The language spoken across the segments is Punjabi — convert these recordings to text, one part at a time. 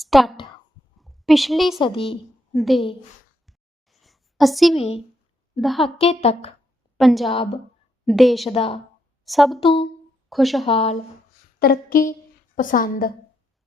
ਸਟੱਟ ਪਿਛਲੀ ਸਦੀ ਦੇ 80ਵੇਂ ਦਹਾਕੇ ਤੱਕ ਪੰਜਾਬ ਦੇਸ਼ ਦਾ ਸਭ ਤੋਂ ਖੁਸ਼ਹਾਲ, ਤਰੱਕੀ ਪਸੰਦ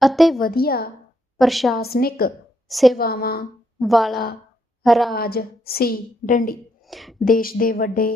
ਅਤੇ ਵਧੀਆ ਪ੍ਰਸ਼ਾਸਨਿਕ ਸੇਵਾਵਾਂ ਵਾਲਾ ਰਾਜ ਸੀ ਡੰਡੀ। ਦੇਸ਼ ਦੇ ਵੱਡੇ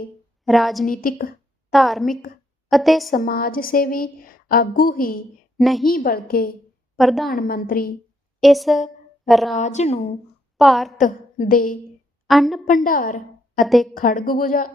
ਰਾਜਨੀਤਿਕ, ਧਾਰਮਿਕ ਅਤੇ ਸਮਾਜ ਸੇਵੀ ਆਗੂ ਹੀ ਨਹੀਂ ਬਲਕਿ ਪ੍ਰਧਾਨ ਮੰਤਰੀ ਇਸ ਰਾਜ ਨੂੰ ਭਾਰਤ ਦੇ ਅੰਨ ਭੰਡਾਰ ਅਤੇ ਖੜਗ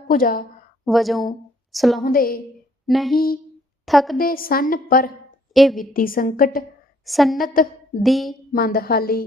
ਭੁਜਾ ਵਜੋਂ ਸਲਾਹੁੰਦੇ ਨਹੀਂ ਥੱਕਦੇ ਸਨ, ਪਰ ਇਹ ਵਿੱਤੀ ਸੰਕਟ ਸਨਅਤ ਦੀ ਮੰਦਹਾਲੀ,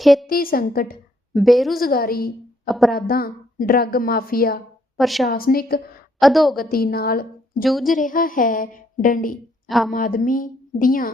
ਖੇਤੀ ਸੰਕਟ, ਬੇਰੁਜ਼ਗਾਰੀ, ਅਪਰਾਧਾਂ, ਡਰੱਗ ਮਾਫੀਆ, ਪ੍ਰਸ਼ਾਸਨਿਕ ਅਧੋਗਤੀ ਨਾਲ ਜੂਝ ਰਿਹਾ ਹੈ ਡੰਡੀ। ਆਮ ਆਦਮੀ ਦੀਆਂ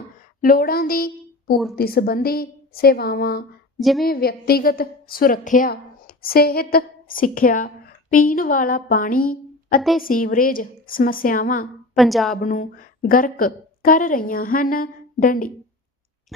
ਲੋੜਾਂ ਦੀ ਪੂਰਤੀ ਸੰਬੰਧੀ ਸੇਵਾਵਾਂ, ਜਿਵੇਂ ਵਿਅਕਤੀਗਤ ਸੁਰੱਖਿਆ, ਸਿਹਤ ਸਿੱਖਿਆ, ਪੀਣ ਵਾਲਾ ਪਾਣੀ ਅਤੇ ਸੀਵਰੇਜ ਸਮੱਸਿਆਵਾਂ ਪੰਜਾਬ ਨੂੰ ਗਰਕ ਕਰ ਰਹੀਆਂ ਹਨ। ਡੰਡੀ।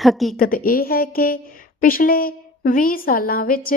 ਹਕੀਕਤ ਇਹ ਹੈ ਕਿ ਪਿਛਲੇ 20 ਸਾਲਾਂ ਵਿੱਚ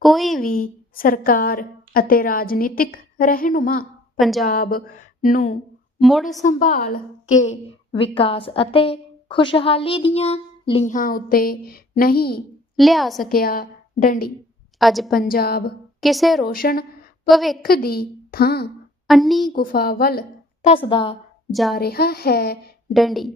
ਕੋਈ ਵੀ ਸਰਕਾਰ ਅਤੇ ਰਾਜਨੀਤਿਕ ਰਹਿਨੁਮਾ ਪੰਜਾਬ ਨੂੰ ਮੁੜ ਸੰਭਾਲ ਕੇ ਵਿਕਾਸ ਅਤੇ ਖੁਸ਼ਹਾਲੀ ਦੀਆਂ ਲੀਹਾਂ ਉੱਤੇ ਨਹੀਂ ਲਿਆ ਸਕਿਆ ਡੰਡੀ। ਅੱਜ ਪੰਜਾਬ ਕਿਸੇ ਰੋਸ਼ਨ ਭਵਿੱਖ ਦੀ ਥਾਂ ਅੰਨੀ ਗੁਫਾ ਵੱਲ ਧੱਸਦਾ ਜਾ ਰਿਹਾ ਹੈ ਡੰਡੀ।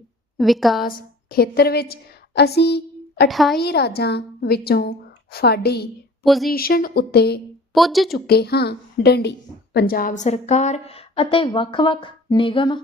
ਵਿਕਾਸ ਖੇਤਰ ਵਿੱਚ ਅਸੀਂ 28 ਰਾਜਾਂ ਵਿੱਚੋਂ ਸਾਡੀ ਪੋਜੀਸ਼ਨ ਉੱਤੇ ਪੁੱਜ ਚੁੱਕੇ ਹਾਂ ਡੰਡੀ। ਪੰਜਾਬ ਸਰਕਾਰ ਅਤੇ ਵੱਖ-ਵੱਖ ਨਿਗਮ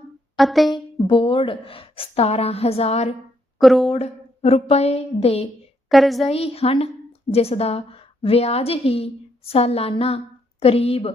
ਅਤੇ ਬੋਰਡ 17000 ਕਰੋੜ ਰੁਪਏ ਦੇ ਕਰਜ਼ਈ ਹਨ, ਜਿਸ ਦਾ ਵਿਆਜ ਹੀ ਸਾਲਾਨਾ ਕਰੀਬ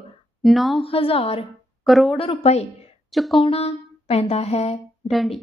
9000 ਕਰੋੜ ਰੁਪਏ ਚੁਕਾਉਣਾ ਪੈਂਦਾ ਹੈ। ਡੰਡੀ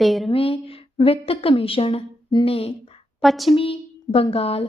13ਵੇਂ ਵਿੱਤ ਕਮਿਸ਼ਨ ਨੇ ਪੱਛਮੀ ਬੰਗਾਲ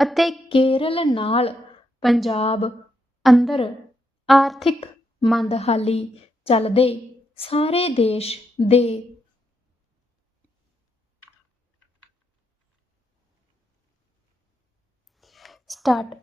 ਅਤੇ ਕੇਰਲ ਨਾਲ ਪੰਜਾਬ ਅੰਦਰ ਆਰਥਿਕ ਮੰਦਹਾਲੀ ਚੱਲਦੇ ਸਾਰੇ ਦੇਸ਼ ਦੇ ਸਟਾਰਟ।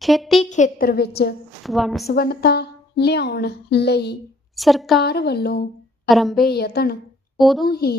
ਖੇਤੀ ਖੇਤਰ ਵਿੱਚ ਵੰਨ-ਸੁਵੰਨਤਾ ਲਿਆਉਣ ਲਈ ਸਰਕਾਰ ਵੱਲੋਂ ਅਰੰਭੇ ਯਤਨ ਉਦੋਂ ਹੀ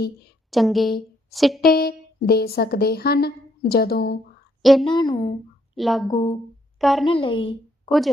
ਚੰਗੇ ਸਿੱਟੇ ਦੇ ਸਕਦੇ ਹਨ, ਜਦੋਂ ਇਹਨਾਂ ਨੂੰ ਲਾਗੂ ਕਰਨ ਲਈ ਕੁਝ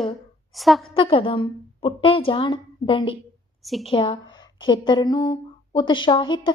ਸਖਤ ਕਦਮ ਪੁੱਟੇ ਜਾਣ। ਡੰਡੀ ਸਿੱਖਿਆ ਖੇਤਰ ਨੂੰ ਉਤਸ਼ਾਹਿਤ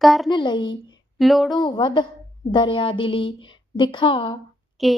ਕਰਨ ਲਈ ਲੋੜੋਂ ਵੱਧ ਦਰਿਆਦਿਲੀ ਦਿਖਾ ਕੇ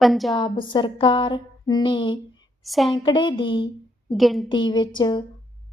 ਪੰਜਾਬ ਸਰਕਾਰ ਨੇ ਸੈਂਕੜੇ ਦੀ ਗਿਣਤੀ ਵਿੱਚ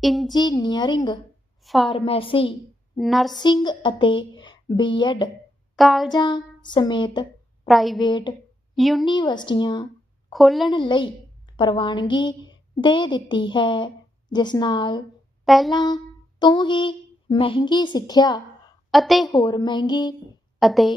ਇੰਜੀਨੀਅਰਿੰਗ, ਫਾਰਮੇਸੀ, ਨਰਸਿੰਗ ਅਤੇ ਬੀਐਡ ਕਾਲਜਾਂ ਸਮੇਤ ਪ੍ਰਾਈਵੇਟ ਯੂਨੀਵਰਸਿਟੀਆਂ ਖੋਲ੍ਹਣ ਲਈ ਪ੍ਰਵਾਨਗੀ ਦੇ ਦਿੱਤੀ ਹੈ, ਜਿਸ ਨਾਲ ਪਹਿਲਾਂ ਤੋਂ ਹੀ ਮਹਿੰਗੀ ਸਿੱਖਿਆ ਅਤੇ ਹੋਰ ਮਹਿੰਗੀ ਅਤੇ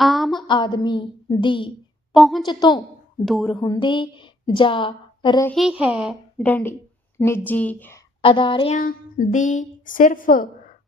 ਆਮ ਆਦਮੀ ਦੀ ਪਹੁੰਚ ਤੋਂ ਦੂਰ ਹੁੰਦੀ ਜਾ ਰਹੀ ਹੈ ਡੰਡੀ। ਨਿੱਜੀ ਅਦਾਰਿਆਂ ਦੀ ਸਿਰਫ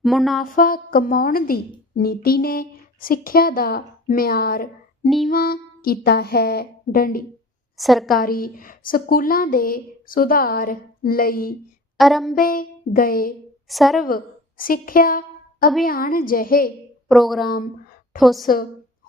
ਮੁਨਾਫਾ ਕਮਾਉਣ ਦੀ ਨੀਤੀ ਨੇ ਸਿੱਖਿਆ ਦਾ ਮਿਆਰ ਨੀਵਾਂ ਕੀਤਾ ਹੈ ਡੰਡੀ। ਸਰਕਾਰੀ ਸਕੂਲਾਂ ਦੇ ਸੁਧਾਰ ਲਈ ਅਰੰਭੇ ਗਏ ਸਰਵ ਸਿੱਖਿਆ ਅਭਿਆਨ ਜਿਹੇ ਪ੍ਰੋਗਰਾਮ ਠੁੱਸ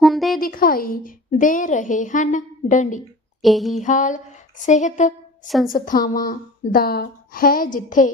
ਹੁੰਦੇ ਦਿਖਾਈ ਦੇ ਰਹੇ ਹਨ। ਡੰਡੀ। ਇਹੀ ਹਾਲ ਸਿਹਤ ਸੰਸਥਾਵਾਂ ਦਾ ਹੈ ਜਿੱਥੇ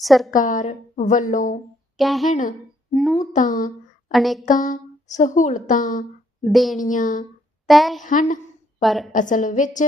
ਸਰਕਾਰ ਵੱਲੋਂ ਕਹਿਣ ਨੂੰ ਤਾਂ ਅਨੇਕਾਂ ਸਹੂਲਤਾਂ ਦੇਣੀਆਂ ਤੈਅ ਹਨ, ਪਰ ਅਸਲ ਵਿੱਚ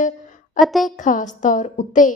ਅਤੇ ਖਾਸ ਤੌਰ ਉੱਤੇ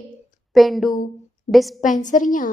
ਪੇਂਡੂ ਡਿਸਪੈਂਸਰੀਆਂ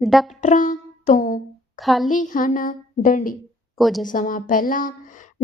ਡਾਕਟਰਾਂ ਤੋਂ ਖਾਲੀ ਹਨ। ਡੰਡੀ। ਕੁਝ ਸਮਾਂ ਪਹਿਲਾਂ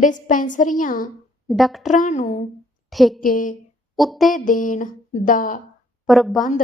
ਡਿਸਪੈਂਸਰੀਆਂ ਡਾਕਟਰਾਂ ਨੂੰ ਠੇਕੇ ਉੱਤੇ ਦੇਣ ਦਾ ਪ੍ਰਬੰਧ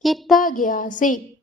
ਕੀਤਾ ਗਿਆ ਸੀ।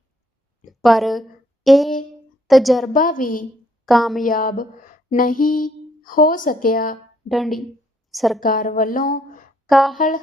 ਪਰ ਇਹ ਤਜਰਬਾ ਵੀ ਕਾਮਯਾਬ ਨਹੀਂ ਹੋ ਸਕਿਆ। ਡੰਡੀ ਸਰਕਾਰ ਵੱਲੋਂ ਕਾਹਲ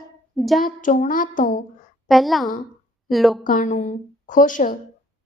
ਜਾਂ ਚੋਣਾਂ ਤੋਂ ਪਹਿਲਾਂ ਲੋਕਾਂ ਨੂੰ ਖੁਸ਼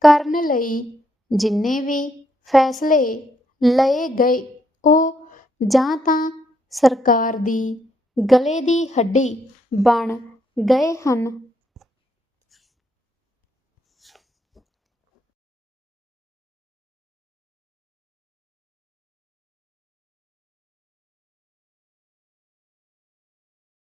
ਕਰਨ ਲਈ ਜਿੰਨੇ ਵੀ ਫੈਸਲੇ ਲਏ ਗਏ ਜਾਂ ਤਾਂ ਸਰਕਾਰ ਦੀ ਗਲੇ ਦੀ ਹੱਡੀ ਬਣ ਗਏ ਹਨ।